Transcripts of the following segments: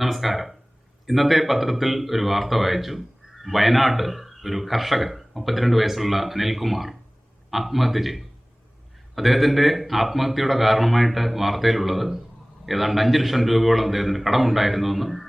നമസ്കാരം. ഇന്നത്തെ പത്രത്തിൽ ഒരു വാർത്ത വായിച്ചു. വയനാട് ഒരു കർഷകൻ മുപ്പത്തിരണ്ട് വയസ്സുള്ള അനിൽകുമാർ ആത്മഹത്യ ചെയ്തു. അദ്ദേഹത്തിന്റെ ആത്മഹത്യയുടെ കാരണമായിട്ട് വാർത്തയിലുള്ളത് ഏതാണ്ട് അഞ്ച് ലക്ഷം രൂപയോളം അദ്ദേഹത്തിന് കടമുണ്ടായിരുന്നുവെന്നും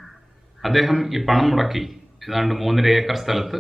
അദ്ദേഹം ഈ പണം മുടക്കി ഏതാണ്ട് മൂന്നര ഏക്കർ സ്ഥലത്ത്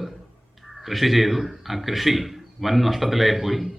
കൃഷി ചെയ്തു. ആ കൃഷി വൻ നഷ്ടത്തിലായി പോയി.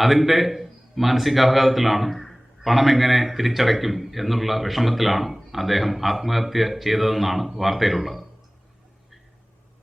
അതിന്റെ മാനസികാഘാതത്തിലാണ് പണം എങ്ങനെ തിരിച്ചടയ്ക്കും എന്നുള്ള വിഷമത്തിലാണ് അദ്ദേഹം ആത്മഹത്യ ചെയ്തതെന്നാണ് വാർത്തയിലുള്ളത്.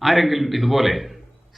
ആരെങ്കിലും ഇതുപോലെ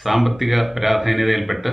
സാമ്പത്തിക പരാധീനതയിൽപ്പെട്ട്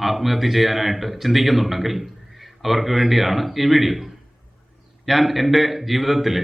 ആത്മഹത്യ ചെയ്യാനായിട്ട് ചിന്തിക്കുന്നുണ്ടെങ്കിൽ അവർക്ക് വേണ്ടിയാണ് ഈ വീഡിയോ. ഞാൻ എന്റെ ജീവിതത്തിലെ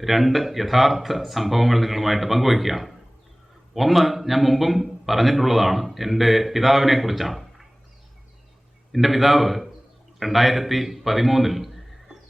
രണ്ട് യഥാർത്ഥ സംഭവങ്ങൾ നിങ്ങളുമായിട്ട് പങ്കുവയ്ക്കുകയാണ്. ഒന്ന് ഞാൻ മുമ്പും പറഞ്ഞിട്ടുള്ളതാണ് എന്റെ പിതാവിനെക്കുറിച്ചാണ്. എന്റെ പിതാവ് രണ്ടായിരത്തി പതിമൂന്നിൽ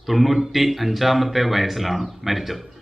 തൊണ്ണൂറ്റി അഞ്ചാമത്തെ വയസ്സിലാണ് മരിച്ചത്.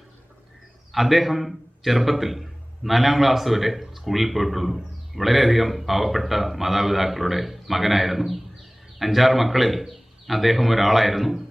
അദ്ദേഹം ചെറുപ്പത്തിൽ നാലാം ക്ലാസ് വരെ സ്കൂളിൽ പോയിട്ടുള്ളൂ. വളരെയധികം പാവപ്പെട്ട മാതാപിതാക്കളുടെ മകനായിരുന്നു. അഞ്ചാറ് മക്കളിൽ അദ്ദേഹം ഒരാളായിരുന്നു.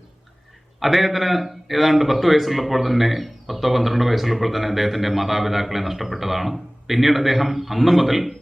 അദ്ദേഹത്തിന് ഏതാണ്ട് പത്ത് വയസ്സുള്ളപ്പോൾ തന്നെ പത്തോ പന്ത്രണ്ടോ വയസ്സുള്ളപ്പോൾ തന്നെ അദ്ദേഹത്തിന്റെ മാതാപിതാക്കളെ നഷ്ടപ്പെട്ടതാണ്. പിന്നീട് അദ്ദേഹം അന്ന് മുതൽ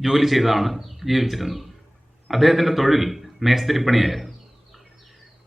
ജോലി ചെയ്താണ് ജീവിച്ചിരുന്നത്. അദ്ദേഹത്തിന്റെ തൊഴിൽ മേസ്തിരിപ്പണിയായിരുന്നു.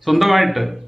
സ്വന്തമായിട്ട്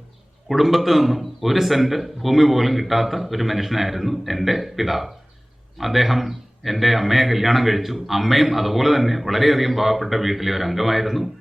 കുടുംബത്ത് നിന്നും ഒരു സെന്റ് ഭൂമി പോലും കിട്ടാത്ത ഒരു മനുഷ്യനായിരുന്നു എന്റെ പിതാവ്. അദ്ദേഹം എന്റെ അമ്മയെ കല്യാണം കഴിച്ചു. അമ്മയും അതുപോലെ തന്നെ വളരെയധികം പാവപ്പെട്ട വീട്ടിലെ ഒരു അംഗമായിരുന്നു.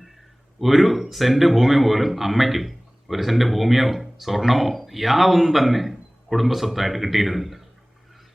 ഒരു സെന്റ് ഭൂമി പോലും അമ്മയ്ക്കും ഒരു സെന്റ് ഭൂമിയോ സ്വർണമോ യാതൊന്നും തന്നെ കുടുംബസ്വത്തായിട്ട് കിട്ടിയിരുന്നില്ല.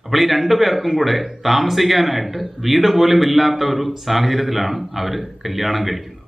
അപ്പോൾ ഈ രണ്ടു പേർക്കും കൂടെ താമസിക്കാനായിട്ട് വീട് പോലും ഇല്ലാത്ത ഒരു സാഹചര്യത്തിലാണ് അവർ കല്യാണം കഴിക്കുന്നത്.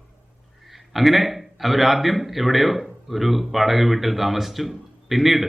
അങ്ങനെ അവരാദ്യം എവിടെയോ ഒരു വാടക വീട്ടിൽ താമസിച്ചു. പിന്നീട്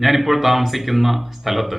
ഞാനിപ്പോൾ താമസിക്കുന്ന സ്ഥലത്ത്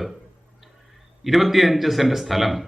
ഇരുപത്തിയഞ്ച് സെന്റ് സ്ഥലം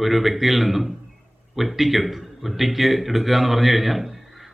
ഒരു വ്യക്തിയിൽ നിന്നും ഒറ്റയ്ക്കെടുത്തു ഒറ്റയ്ക്ക് എടുക്കുക എന്ന് പറഞ്ഞു കഴിഞ്ഞാൽ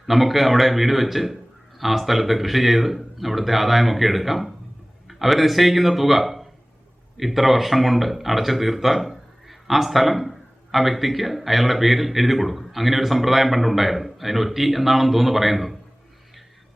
നമുക്ക് അവിടെ വീട് വെച്ച് ആ സ്ഥലത്ത് കൃഷി ചെയ്ത് അവിടുത്തെ ആദായമൊക്കെ എടുക്കാം. അവർ നിശ്ചയിക്കുന്ന തുക ഇത്ര വർഷം കൊണ്ട് അടച്ചു തീർത്താൽ ആ സ്ഥലം ആ വ്യക്തിക്ക് അയാളുടെ പേരിൽ എഴുതി കൊടുക്കും. അങ്ങനെ ഒരു സമ്പ്രദായം പണ്ടുണ്ടായിരുന്നു. അതിന് ഒറ്റി എന്നാണെന്ന് തോന്നുന്നു പറയുന്നത്.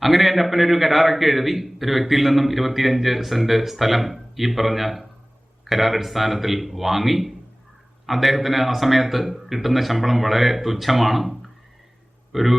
അങ്ങനെ എന്റെ അപ്പനൊരു കരാറൊക്കെ എഴുതി. ഒരു വ്യക്തിയിൽ നിന്നും ഇരുപത്തിയഞ്ച് സെന്റ് സ്ഥലം ഈ പറഞ്ഞ കരാറടിസ്ഥാനത്തിൽ വാങ്ങി. അദ്ദേഹത്തിന് ആ സമയത്ത് കിട്ടുന്ന ശമ്പളം വളരെ തുച്ഛമാണ്. ഒരു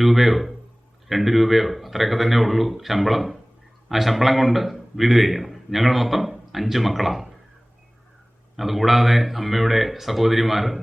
രൂപയോ രണ്ട് രൂപയോ അത്രയൊക്കെ തന്നെ ഉള്ളൂ ശമ്പളം. ആ ശമ്പളം കൊണ്ട് വീട് കഴിയണം. ഞങ്ങൾ മൊത്തം അഞ്ച് മക്കളാണ്. അതുകൂടാതെ അമ്മയുടെ സഹോദരിമാർ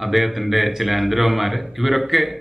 അദ്ദേഹത്തിന്റെ ചില അനന്തരവന്മാർ ഇവരൊക്കെ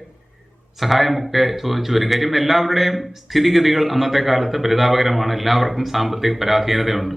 സഹായമൊക്കെ ചോദിച്ചു വരും. കാര്യം എല്ലാവരുടെയും സ്ഥിതിഗതികൾ അന്നത്തെ കാലത്ത് പരിതാപകരമാണ്. എല്ലാവർക്കും സാമ്പത്തിക പരാധീനതയുണ്ട്.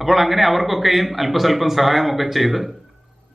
അപ്പോൾ അങ്ങനെ അവർക്കൊക്കെയും അല്പസ്വല്പം സഹായമൊക്കെ ചെയ്ത്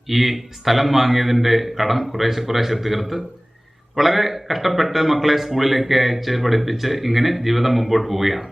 ഈ സ്ഥലം വാങ്ങിയതിന്റെ കടം കുറേശ്ശെ കുറേശ്ശെ തീർത്ത് വളരെ കഷ്ടപ്പെട്ട് മക്കളെ സ്കൂളിലേക്ക് അയച്ച് പഠിപ്പിച്ച് ഇങ്ങനെ ജീവിതം മുമ്പോട്ട് പോവുകയാണ്.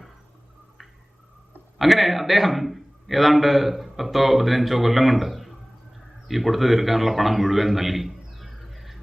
അങ്ങനെ അദ്ദേഹം ഏതാണ്ട് പത്തോ പതിനഞ്ചോ കൊല്ലം കൊണ്ട് ഈ കൊടുത്തു തീർക്കാനുള്ള പണം മുഴുവൻ നൽകി.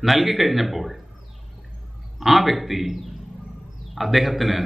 നൽകി കഴിഞ്ഞപ്പോൾ ആ വ്യക്തി അദ്ദേഹത്തിന്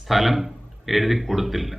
സ്ഥലം എഴുതി കൊടുത്തില്ല.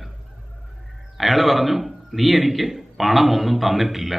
അയാൾ പറഞ്ഞു നീ എനിക്ക് പണമൊന്നും തന്നിട്ടില്ല.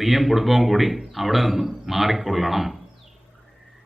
നീയും കുടുംബവും കൂടി അവിടെ നിന്ന് മാറിക്കൊള്ളണം.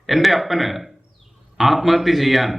എന്റെ അപ്പന് ആത്മഹത്യ ചെയ്യാൻ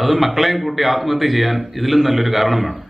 അത് മക്കളെയും കൂട്ടി ആത്മഹത്യ ചെയ്യാൻ ഇതിലും നല്ലൊരു കാരണം വേണം.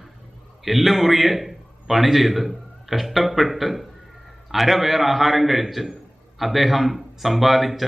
എല്ല് മുറിയെ പണി ചെയ്ത് കഷ്ടപ്പെട്ട് അരവേർ ആഹാരം കഴിച്ച് അദ്ദേഹം സമ്പാദിച്ച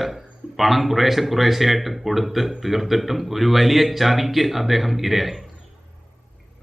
പണം കുറേശ്ശെ കുറേശ്ശെയായിട്ട് കൊടുത്ത് തീർത്തിട്ടും ഒരു വലിയ ചതിക്ക് അദ്ദേഹം ഇരയായി.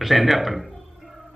പക്ഷെ എന്റെ അപ്പൻ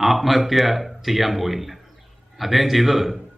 ആത്മഹത്യ ചെയ്യാൻ പോയില്ല. അദ്ദേഹം ചെയ്തത്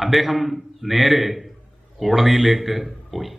അദ്ദേഹം നേരെ കോടതിയിലേക്ക് പോയി.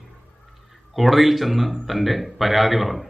കോടതിയിൽ ചെന്ന് തന്റെ പരാതി പറഞ്ഞു.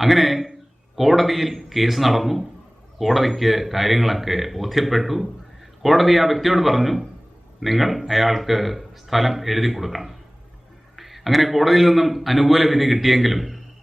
അങ്ങനെ കോടതിയിൽ കേസ് നടന്നു. കോടതിക്ക് കാര്യങ്ങളൊക്കെ ബോധ്യപ്പെട്ടു. കോടതി ആ വ്യക്തിയോട് പറഞ്ഞു നിങ്ങൾ അയാൾക്ക് സ്ഥലം എഴുതി കൊടുക്കണം. അങ്ങനെ കോടതിയിൽ നിന്നും അനുകൂല വിധി കിട്ടിയെങ്കിലും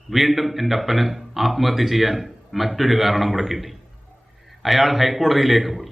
വീണ്ടും എന്റെ അപ്പന് ആത്മഹത്യ ചെയ്യാൻ മറ്റൊരു കാരണം കൂടെ കിട്ടി. അയാൾ ഹൈക്കോടതിയിലേക്ക് പോയി.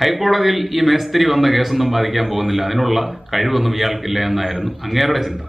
ഹൈക്കോടതിയിൽ ഈ മേസ്തിരി വന്ന കേസൊന്നും ബാധിക്കാൻ പോകുന്നില്ല. അതിനുള്ള കഴിവൊന്നും ഇയാൾക്കില്ല എന്നായിരുന്നു അങ്ങേരുടെ ചിന്ത.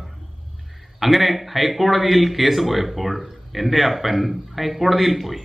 അങ്ങനെ ഹൈക്കോടതിയിൽ കേസ് പോയപ്പോൾ എന്റെ അപ്പൻ ഹൈക്കോടതിയിൽ പോയി.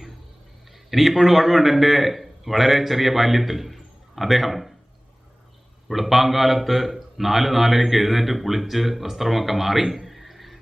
എനിക്കിപ്പോഴും ഓർമ്മയുണ്ട് എന്റെ വളരെ ചെറിയ ബാല്യത്തിൽ അദ്ദേഹം വെളുപ്പാങ്കാലത്ത് നാല് നാലരയ്ക്ക് എഴുന്നേറ്റ് കുളിച്ച് വസ്ത്രമൊക്കെ മാറി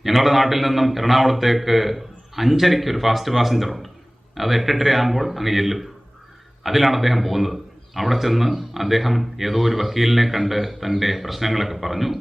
ഞങ്ങളുടെ നാട്ടിൽ നിന്നും എറണാകുളത്തേക്ക് അഞ്ചരയ്ക്ക് ഒരു ഫാസ്റ്റ് പാസഞ്ചർ ഉണ്ട്. അത് എട്ടെട്ടര ആകുമ്പോൾ അങ്ങ് ചെല്ലും. അതിലാണ് അദ്ദേഹം പോകുന്നത്. അവിടെ ചെന്ന് അദ്ദേഹം ഏതോ ഒരു വക്കീലിനെ കണ്ട് തന്റെ പ്രശ്നങ്ങളൊക്കെ പറഞ്ഞു.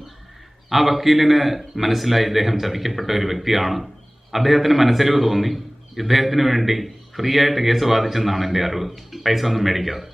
ആ വക്കീലിന് മനസ്സിലായി ഇദ്ദേഹം ചതിക്കപ്പെട്ട ഒരു വ്യക്തിയാണ്. അദ്ദേഹത്തിന് മനസ്സിലിവ് തോന്നി. ഇദ്ദേഹത്തിന് വേണ്ടി ഫ്രീ ആയിട്ട് കേസ് വാദിച്ചെന്നാണ് എന്റെ അറിവ്. പൈസ ഒന്നും മേടിക്കാതെ.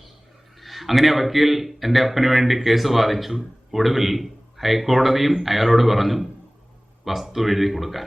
അങ്ങനെ ആ വക്കീൽ എന്റെ അപ്പന് വേണ്ടി കേസ് വാദിച്ചു. ഒടുവിൽ ഹൈക്കോടതിയും അയാളോട് പറഞ്ഞു വസ്തു എഴുതി കൊടുക്കാൻ.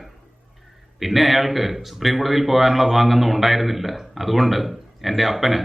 പിന്നെ അയാൾക്ക് സുപ്രീം കോടതിയിൽ പോകാനുള്ള വാങ്ങൊന്നും ഉണ്ടായിരുന്നില്ല. അതുകൊണ്ട് എന്റെ അപ്പന്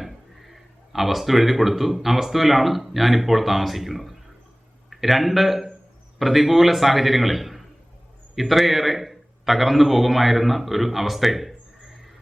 ആ വസ്തു എഴുതി കൊടുത്തു. ആ വസ്തുവിലാണ് ഞാനിപ്പോൾ താമസിക്കുന്നത്. രണ്ട് പ്രതികൂല സാഹചര്യങ്ങളിൽ ഇത്രയേറെ തകർന്നു പോകുമായിരുന്ന ഒരു അവസ്ഥയിൽ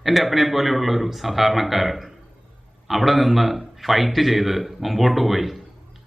എന്റെ അപ്പനെ പോലെയുള്ള ഒരു സാധാരണക്കാരൻ അവിടെ നിന്ന് ഫൈറ്റ് ചെയ്ത് മുമ്പോട്ട് പോയി.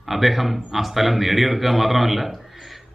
അദ്ദേഹം ആ സ്ഥലം നേടിയെടുക്കുക മാത്രമല്ല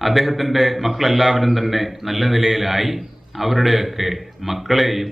അദ്ദേഹത്തിന്റെ മക്കളെല്ലാവരും തന്നെ നല്ല നിലയിലായി അവരുടെയൊക്കെ മക്കളെയും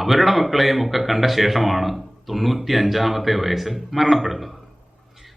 അവരുടെ മക്കളെയും ഒക്കെ കണ്ട ശേഷമാണ് തൊണ്ണൂറ്റി അഞ്ചാമത്തെ വയസ്സിൽ മരണപ്പെടുന്നത്.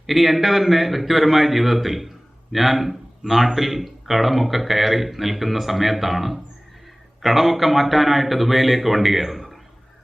ഇനി എന്റെ തന്നെ വ്യക്തിപരമായ ജീവിതത്തിൽ ഞാൻ നാട്ടിൽ കടമൊക്കെ കയറി നിൽക്കുന്ന സമയത്താണ് കടമൊക്കെ മാറ്റാനായിട്ട് ദുബൈയിലേക്ക് വണ്ടി കയറുന്നത്.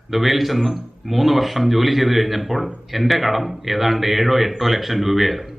ദുബൈയിൽ ചെന്ന് മൂന്ന് വർഷം ജോലി ചെയ്ത് കഴിഞ്ഞപ്പോൾ എന്റെ കടം ഏതാണ്ട് ഏഴോ എട്ടോ ലക്ഷം രൂപയായിരുന്നു.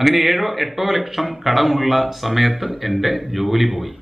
അങ്ങനെ ഏഴോ എട്ടോ ലക്ഷം കടമുള്ള സമയത്ത് എന്റെ ജോലി പോയി.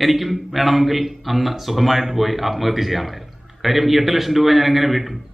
എനിക്കും വേണമെങ്കിൽ അന്ന് സുഖമായിട്ട് പോയി ആത്മഹത്യ ചെയ്യാമായിരുന്നു. കാര്യം ഈ എട്ട് ലക്ഷം രൂപ ഞാൻ എങ്ങനെ വീട്ടും?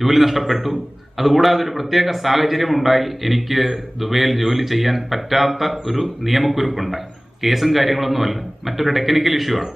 ജോലി നഷ്ടപ്പെട്ടു. അതുകൂടാതെ ഒരു പ്രത്യേക സാഹചര്യം ഉണ്ടായി എനിക്ക് ദുബൈയിൽ ജോലി ചെയ്യാൻ പറ്റാത്ത ഒരു നിയമക്കുരുക്കുണ്ടായി. കേസും കാര്യങ്ങളൊന്നുമല്ല മറ്റൊരു ടെക്നിക്കൽ ഇഷ്യൂ ആണ്.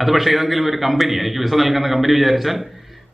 അത് പക്ഷേ ഏതെങ്കിലും ഒരു കമ്പനി എനിക്ക് വിസ നൽകുന്ന കമ്പനി വിചാരിച്ചാൽ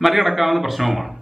മറികടക്കാവുന്ന പ്രശ്നവുമാണ്.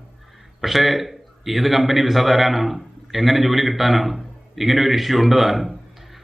പക്ഷേ ഏത് കമ്പനി വിസ തരാനാണ്? എങ്ങനെ ജോലി കിട്ടാനാണ്? ഇങ്ങനെ ഒരു ഇഷ്യൂ ഉണ്ട് താനും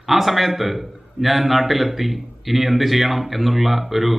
ആ സമയത്ത് ഞാൻ നാട്ടിലെത്തി ഇനി എന്ത് ചെയ്യണം എന്നുള്ള ഒരു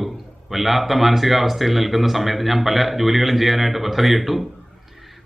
വല്ലാത്ത മാനസികാവസ്ഥയിൽ നിൽക്കുന്ന സമയത്ത് ഞാൻ പല ജോലികളും ചെയ്യാനായിട്ട് പദ്ധതിയിട്ടു.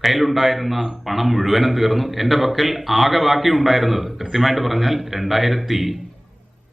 കയ്യിലുണ്ടായിരുന്ന പണം മുഴുവനും തീർന്നു. എന്റെ പക്കൽ ആകെ ബാക്കി ഉണ്ടായിരുന്നത് കൃത്യമായിട്ട് പറഞ്ഞാൽ രണ്ടായിരത്തി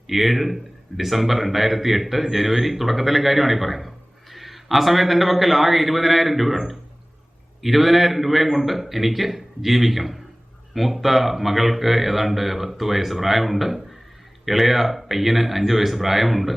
ഏഴ് ഡിസംബർ രണ്ടായിരത്തി എട്ട് ജനുവരി തുടക്കത്തിലെ കാര്യമാണ് ഈ പറയുന്നത്. ആ സമയത്ത് എന്റെ പക്കൽ ആകെ ഇരുപതിനായിരം രൂപയുണ്ട്. ഇരുപതിനായിരം രൂപയും കൊണ്ട് എനിക്ക് ജീവിക്കണം. മൂത്ത മകൾക്ക് ഏതാണ്ട് പത്ത് വയസ്സ് പ്രായമുണ്ട്. ഇളയ പയ്യന് അഞ്ച് വയസ്സ് പ്രായമുണ്ട്.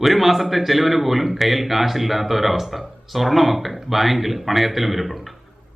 ഒരു മാസത്തെ ചെലവിന് പോലും കയ്യിൽ കാശില്ലാത്ത ഒരവസ്ഥ. സ്വർണമൊക്കെ ബാങ്കിൽ പണയത്തിലും ഇരിപ്പുണ്ട്.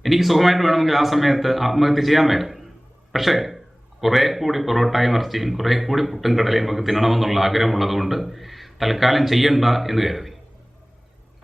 എനിക്ക് സുഖമായിട്ട് വേണമെങ്കിൽ ആ സമയത്ത് ആത്മഹത്യ ചെയ്യാൻ വരും പക്ഷേ കുറേ കൂടി പൊറോട്ടായും ഇറച്ചിയും കുറേ കൂടി പുട്ടും കടലയും ഒക്കെ തിന്നണമെന്നുള്ള ആഗ്രഹമുള്ളതുകൊണ്ട് തൽക്കാലം ചെയ്യണ്ട എന്ന് കരുതി.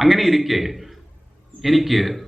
അങ്ങനെ ഇരിക്കെ എനിക്ക്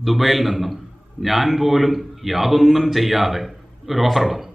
ദുബൈയിൽ നിന്നും ഞാൻ പോലും യാതൊന്നും ചെയ്യാതെ ഒരു വന്നു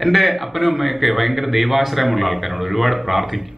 എന്റെ അപ്പനും അമ്മയൊക്കെ ഭയങ്കര ദൈവാശ്രയമുള്ള ആൾക്കാരാണ്. ഒരുപാട് പ്രാർത്ഥിക്കും.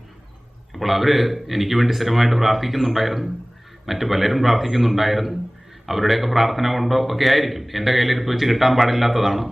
അപ്പോൾ അവർ എനിക്ക് വേണ്ടി സ്ഥിരമായിട്ട് പ്രാർത്ഥിക്കുന്നുണ്ടായിരുന്നു. മറ്റു പലരും പ്രാർത്ഥിക്കുന്നുണ്ടായിരുന്നു. അവരുടെയൊക്കെ പ്രാർത്ഥന കൊണ്ടോ ഒക്കെ ആയിരിക്കും. എന്റെ കയ്യിലിരിപ്പ് വെച്ച് കിട്ടാൻ പാടില്ലാത്തതാണ്.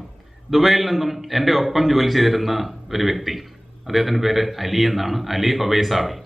ദുബൈയിൽ നിന്നും എന്റെ ഒപ്പം ജോലി ചെയ്തിരുന്ന ഒരു വ്യക്തി. അദ്ദേഹത്തിന്റെ പേര് അലി എന്നാണ്. അലി ഹൊബൈസാവി.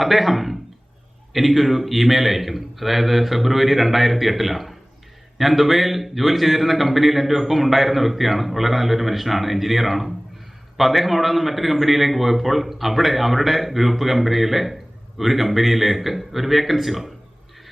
അദ്ദേഹം എനിക്കൊരു ഇമെയിൽ അയക്കുന്നു. അതായത് ഫെബ്രുവരി രണ്ടായിരത്തി എട്ടിലാണ്. ഞാൻ ദുബൈയിൽ ജോലി ചെയ്തിരുന്ന കമ്പനിയിൽ എന്റെ ഒപ്പം ഉണ്ടായിരുന്ന വ്യക്തിയാണ്. വളരെ നല്ലൊരു മനുഷ്യനാണ് എഞ്ചിനീയറാണ് അപ്പോൾ അദ്ദേഹം അവിടെ നിന്ന് മറ്റൊരു കമ്പനിയിലേക്ക് പോയപ്പോൾ അവിടെ അവരുടെ ഗ്രൂപ്പ് കമ്പനിയിലെ ഒരു കമ്പനിയിലേക്ക് ഒരു വേക്കൻസി വന്നു.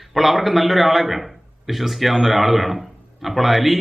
അപ്പോൾ അവർക്ക് നല്ലൊരാളെ വേണം വിശ്വസിക്കാവുന്ന ഒരാൾ വേണം. അപ്പോൾ അലി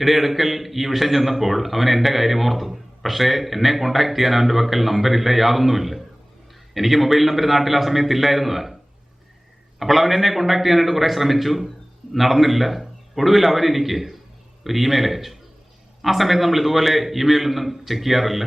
ഇട ഇടയെടുക്കൽ ഈ വിഷയം ചെന്നപ്പോൾ അവൻ എന്റെ കാര്യം ഓർത്തു. പക്ഷേ എന്നെ കോൺടാക്ട് ചെയ്യാൻ അവന്റെ പക്കൽ നമ്പറില്ല യാതൊന്നുമില്ല. എനിക്ക് മൊബൈൽ നമ്പർ നാട്ടിൽ ആ സമയത്ത് ഇല്ലായിരുന്നതാണ്. അപ്പോൾ അവൻ എന്നെ കോൺടാക്ട് ചെയ്യാനായിട്ട് കുറേ ശ്രമിച്ചു നടന്നില്ല. ഒടുവിൽ അവരെനിക്ക് ഒരു ഇമെയിൽ അയച്ചു. ആ സമയത്ത് നമ്മൾ ഇതുപോലെ ഇമെയിലൊന്നും ചെക്ക് ചെയ്യാറില്ല.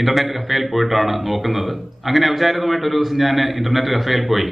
ഇന്റർനെറ്റ് കഫേയിൽ പോയിട്ടാണ് നോക്കുന്നത്. അങ്ങനെ ഔചാരികമായിട്ട് ഒരു ദിവസം ഞാൻ ഇന്റർനെറ്റ് കഫേയിൽ പോയി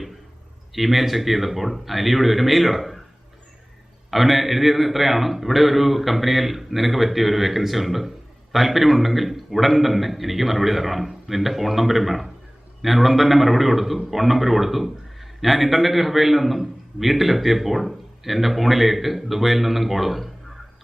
ഇമെയിൽ ചെക്ക് ചെയ്തപ്പോൾ അലിയുടെ ഒരു മെയിൽ ഇടക്കും അവന് എഴുതിയിരുന്നത് ഇത്രയാണ്. ഇവിടെ ഒരു കമ്പനിയിൽ നിനക്ക് പറ്റിയ ഒരു വേക്കൻസി ഉണ്ട്. താല്പര്യമുണ്ടെങ്കിൽ ഉടൻ തന്നെ എനിക്ക് മറുപടി തരണം. നിന്റെ ഫോൺ നമ്പരും വേണം. ഞാൻ ഉടൻ തന്നെ മറുപടി കൊടുത്തു ഫോൺ നമ്പർ കൊടുത്തു. ഞാൻ ഇന്റർനെറ്റ് കഫേയിൽ നിന്നും വീട്ടിലെത്തിയപ്പോൾ എന്റെ ഫോണിലേക്ക് ദുബായിൽ നിന്നും കോൾ വന്നു.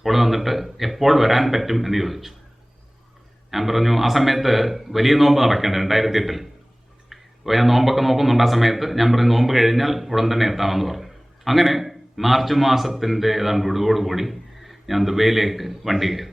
കോൾ വന്നിട്ട് എപ്പോൾ വരാൻ പറ്റും എന്ന് ചോദിച്ചു. ഞാൻ പറഞ്ഞു ആ സമയത്ത് വലിയ നോമ്പ് നടക്കേണ്ട രണ്ടായിരത്തി എട്ടിൽ അപ്പോൾ ഞാൻ നോമ്പൊക്കെ നോക്കുന്നുണ്ട് ആ സമയത്ത്. ഞാൻ പറഞ്ഞു നോമ്പ് കഴിഞ്ഞാൽ ഉടൻ തന്നെ എത്താമെന്ന് പറഞ്ഞു. അങ്ങനെ മാർച്ച് മാസത്തിന്റെ ഏതാണ്ട് ഒടുവോടുകൂടി ഞാൻ ദുബൈയിലേക്ക് വണ്ടി കയറി.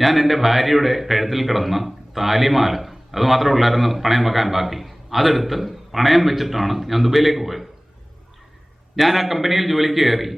ഞാൻ എന്റെ ഭാര്യയുടെ കഴുത്തിൽ കിടന്ന താലിമാല അത് മാത്രമേ ഉള്ളായിരുന്നു പണയം വെക്കാൻ ബാക്കി അതെടുത്ത് പണയം വെച്ചിട്ടാണ് ഞാൻ ദുബൈയിലേക്ക് പോയത്. ഞാൻ ആ കമ്പനിയിൽ ജോലിക്ക് കയറി.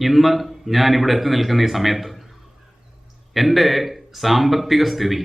ഇന്ന് ഞാൻ ഇവിടെ എത്തി നിൽക്കുന്ന ഈ സമയത്ത് എന്റെ സാമ്പത്തിക സ്ഥിതി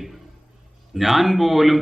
ഞാൻ പോലും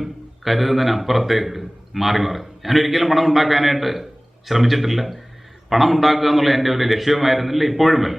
കരുതുന്നതിനപ്പുറത്തേക്ക് മാറി മാറി. ഞാൻ ഒരിക്കലും പണം ഉണ്ടാക്കാനായിട്ട് ശ്രമിച്ചിട്ടില്ല. പണം ഉണ്ടാക്കുക എന്നുള്ള എന്റെ ഒരു ലക്ഷ്യമായിരുന്നില്ല ഇപ്പോഴുമല്ല.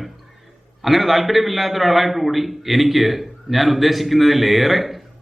അങ്ങനെ താല്പര്യമില്ലാത്ത ഒരാളായിട്ട് കൂടി എനിക്ക് ഞാൻ ഉദ്ദേശിക്കുന്നതിലേറെ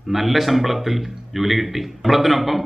നല്ല ശമ്പളത്തിൽ ജോലി കിട്ടി. ശമ്പളത്തിനൊപ്പം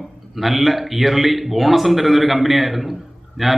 നല്ല ഇയർലി ബോണസും തരുന്ന ഒരു കമ്പനിയായിരുന്നു ഞാൻ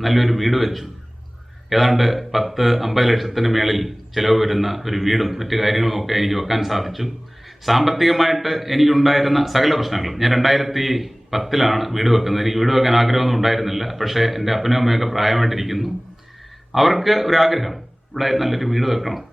നല്ലൊരു വീട് വെച്ചു. ഏതാണ്ട് പത്ത് അമ്പത് ലക്ഷത്തിന് മേളിൽ ചിലവ് വരുന്ന ഒരു വീടും മറ്റു കാര്യങ്ങളും ഒക്കെ എനിക്ക് വെക്കാൻ സാധിച്ചു. സാമ്പത്തികമായിട്ട് എനിക്കുണ്ടായിരുന്ന സകല പ്രശ്നങ്ങളും. ഞാൻ രണ്ടായിരത്തി പത്തിലാണ് വീട് വെക്കുന്നത്. എനിക്ക് വീട് വെക്കാൻ ആഗ്രഹമൊന്നും ഉണ്ടായിരുന്നില്ല. പക്ഷേ എന്റെ അപ്പനും അമ്മയൊക്കെ പ്രായമായിട്ടിരിക്കുന്നു. അവർക്ക് ഒരാഗ്രഹം ഇവിടെ നല്ലൊരു വീട് വെക്കണം.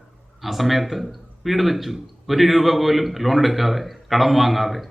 ആ സമയത്ത് വീട് വെച്ചു. ഒരു രൂപ പോലും ലോൺ എടുക്കാതെ കടം വാങ്ങാതെ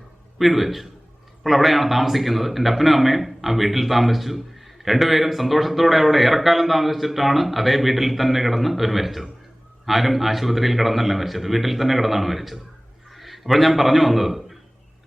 വീട് വെച്ചു. അപ്പോൾ അവിടെയാണ് താമസിക്കുന്നത്. എന്റെ അപ്പനും അമ്മയും ആ വീട്ടിൽ താമസിച്ചു. രണ്ടുപേരും സന്തോഷത്തോടെ അവിടെ ഏറെക്കാലം താമസിച്ചിട്ടാണ് അതേ വീട്ടിൽ തന്നെ കിടന്ന് അവർ മരിച്ചത്. ആരും ആശുപത്രിയിൽ കിടന്നല്ല മരിച്ചത്. വീട്ടിൽ തന്നെ കിടന്നാണ് മരിച്ചത്. അപ്പോൾ ഞാൻ പറഞ്ഞു വന്നത്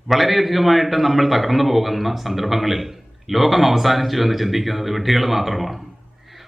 വളരെയധികമായിട്ട് നമ്മൾ തകർന്നു പോകുന്ന സന്ദർഭങ്ങളിൽ ലോകം അവസാനിച്ചു എന്ന് ചിന്തിക്കുന്നത് വിഡ്ഢികൾ മാത്രമാണ്.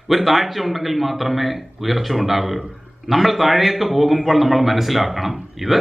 ഒരു താഴ്ച ഉണ്ടെങ്കിൽ മാത്രമേ ഉയർച്ച ഉണ്ടാവുകയുള്ളൂ. നമ്മൾ താഴേക്ക് പോകുമ്പോൾ നമ്മൾ മനസ്സിലാക്കണം ഇത്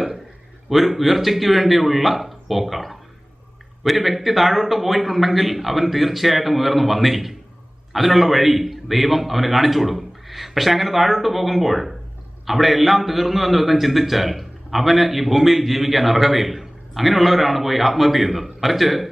ഒരു ഉയർച്ചയ്ക്ക് വേണ്ടിയുള്ള പോക്കാണ്. ഒരു വ്യക്തി താഴോട്ട് പോയിട്ടുണ്ടെങ്കിൽ അവൻ തീർച്ചയായിട്ടും ഉയർന്നു വന്നിരിക്കും. അതിനുള്ള വഴി ദൈവം അവന് കാണിച്ചു കൊടുക്കും. പക്ഷെ അങ്ങനെ താഴോട്ട് പോകുമ്പോൾ അവിടെ എല്ലാം തീർന്നു എന്ന് വിധം ചിന്തിച്ചാൽ അവന് ഈ ഭൂമിയിൽ ജീവിക്കാൻ അർഹതയില്ല. അങ്ങനെയുള്ളവരാണ് പോയി ആത്മഹത്യ ചെയ്യുന്നത്. മറിച്ച്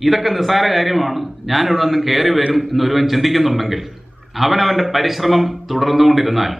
ഇതൊക്കെ നിസ്സാര കാര്യമാണ്. ഞാനിവിടെ നിന്ന് കയറി വരും എന്നൊരുവൻ ചിന്തിക്കുന്നുണ്ടെങ്കിൽ അവനവന്റെ പരിശ്രമം തുടർന്നുകൊണ്ടിരുന്നാൽ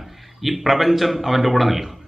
ഈ പ്രപഞ്ചം അവന്റെ കൂടെ നിൽക്കും.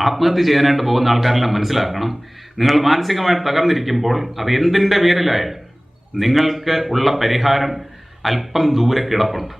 ആത്മഹത്യ ചെയ്യാനായിട്ട് പോകുന്ന ആൾക്കാരെല്ലാം മനസ്സിലാക്കണം. നിങ്ങൾ മാനസികമായിട്ട് തകർന്നിരിക്കുമ്പോൾ അത് എന്തിന്റെ പേരിലായാലും നിങ്ങൾക്ക് ഉള്ള പരിഹാരം അല്പം ദൂരെ കിടപ്പുണ്ട്.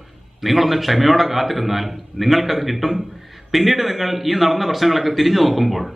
നിങ്ങളൊന്ന് ക്ഷമയോടെ കാത്തിരുന്നാൽ നിങ്ങൾക്കത് കിട്ടും. പിന്നീട് നിങ്ങൾ ഈ നടന്ന പ്രശ്നങ്ങളൊക്കെ തിരിഞ്ഞു നോക്കുമ്പോൾ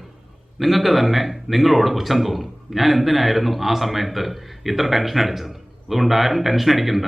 നിങ്ങൾക്ക് തന്നെ നിങ്ങളോട് പുച്ഛം തോന്നും. ഞാൻ എന്തിനായിരുന്നു ആ സമയത്ത് ഇത്ര ടെൻഷൻ അടിച്ചത്? അതുകൊണ്ട് ആരും ടെൻഷൻ അടിക്കണ്ട.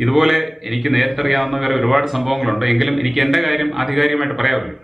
ഇതുപോലെ എനിക്ക് നേരിട്ടറിയാവുന്ന വേറെ ഒരുപാട് സംഭവങ്ങളുണ്ട്. എങ്കിലും എനിക്ക് എന്റെ കാര്യം ആധികാരികമായിട്ട് പറയാമല്ലോ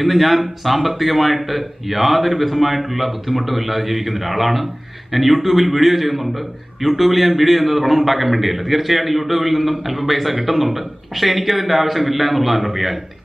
ഇന്ന് ഞാൻ സാമ്പത്തികമായിട്ട് യാതൊരു വിധമായിട്ടുള്ള ബുദ്ധിമുട്ടും ഇല്ലാതെ ജീവിക്കുന്ന ഒരാളാണ്. ഞാൻ യൂട്യൂബിൽ വീഡിയോ ചെയ്യുന്നുണ്ട്. യൂട്യൂബിൽ ഞാൻ വീഡിയോ ചെയ്യുന്നത് പണം ഉണ്ടാക്കാൻ വേണ്ടിയല്ല. തീർച്ചയായിട്ടും യൂട്യൂബിൽ നിന്നും അല്പം പൈസ കിട്ടുന്നുണ്ട്. പക്ഷേ എനിക്കതിന്റെ ആവശ്യമില്ല എന്നുള്ളതാണ് റിയാലിറ്റി.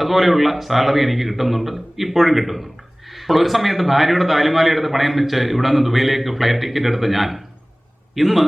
അതുപോലെയുള്ള സാലറി എനിക്ക് കിട്ടുന്നുണ്ട്. ഇപ്പോഴും കിട്ടുന്നുണ്ട്. അപ്പോൾ ഒരു സമയത്ത് ഭാര്യയുടെ താലിമാല എടുത്ത് പണയം വെച്ച് ഇവിടെ നിന്ന് ദുബൈയിലേക്ക് ഫ്ലൈറ്റ് ടിക്കറ്റ് എടുത്ത ഞാൻ ഇന്ന്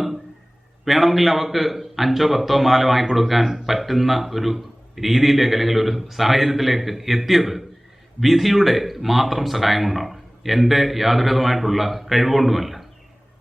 വേണമെങ്കിൽ അവർക്ക് അഞ്ചോ പത്തോ മാല വാങ്ങിക്കൊടുക്കാൻ പറ്റുന്ന ഒരു രീതിയിലേക്ക് അല്ലെങ്കിൽ ഒരു സാഹചര്യത്തിലേക്ക് എത്തിയത് വിധിയുടെ മാത്രം സഹായം കൊണ്ടാണ്. എന്റെ യാതൊരുതമായിട്ടുള്ള കഴിവുകൊണ്ടുമല്ല.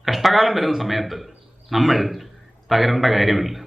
കഷ്ടകാലം വരുന്ന സമയത്ത് നമ്മൾ തകരേണ്ട കാര്യമില്ല.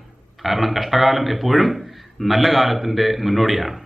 കാരണം കഷ്ടകാലം എപ്പോഴും നല്ല കാലത്തിന്റെ മുന്നോടിയാണ്.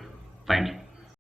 താങ്ക്